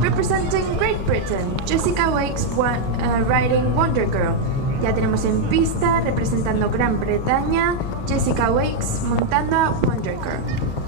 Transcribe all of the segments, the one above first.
Representing Great Britain, Jessica Wakes uh, riding Wonder Girl. Ya tenemos en pista representando Gran Bretaña, Jessica Wakes montando Wonder Girl.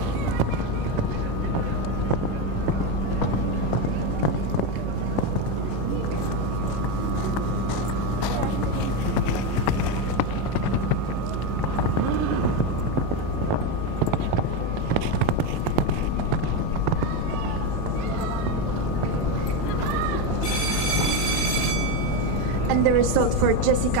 And the result for Jessica